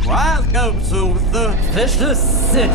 Zepsuth. Vicious six.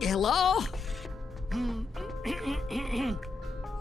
Hello?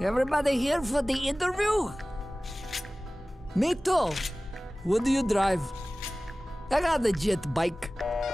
Everybody here for the interview? Me too. What do you drive? I got a jet bike.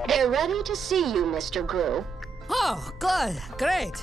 They're ready to see you, Mr. Gru. Oh, good. Great.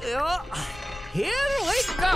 Uh, Here we go.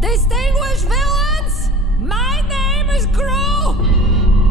Distinguished villains, my name is Gru.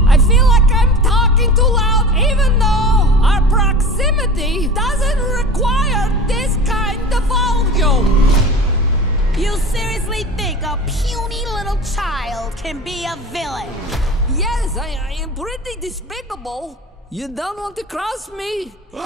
I feel like I'm talking too loud, even though our proximity doesn't require this kind of volume. You seriously think a puny little child can be a villain? Yes, I, I am pretty despicable. You don't want to cross me? Come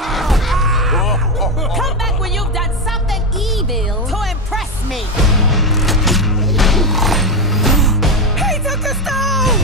back when you've done something evil to impress me. He took the stone!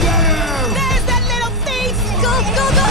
There's that little thief! Go, go, go!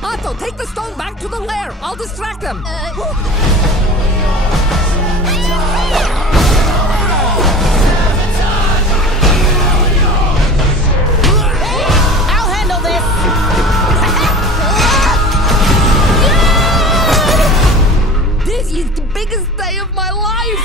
Otto, take the stone back to the lair. I'll distract them. Uh, I'll This is the biggest day of my life.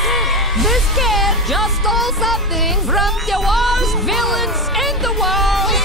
This kid just stole something from the worst villains in the world.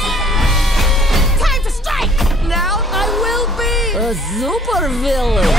Time to strike! Now I will be a super villain.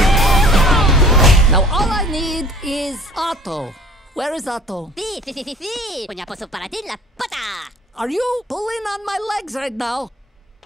Now all I need is Otto. Where is Otto? Sí, sí, sí, sí, sí. Punya poso para ti la pata. Are you pulling on my legs right now?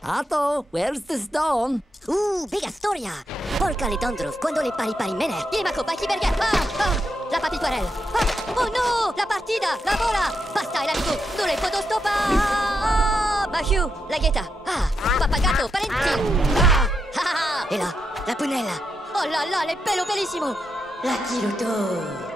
Otto, where's the stone? Uh, big storia. Porca le quando le pari pari mene. Il maco paki berger. Ah, ah, la papituarelle. Ah, oh no, la partida, la bola. Basta el amico, non le posso stoppare. Ah, Bahiu, la ghetta. Ah, papagato, parenti. Ah, ah, ah. E là, la punella. Oh là là, le pelo bellissimo. La chiloto.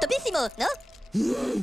Topissimo, no?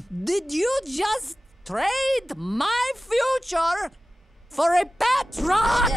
Did you just trade my future for a bat rock!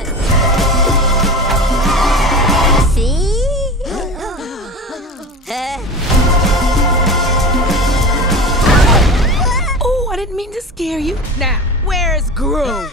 See? oh, I didn't mean to scare you. Now, where's Gru?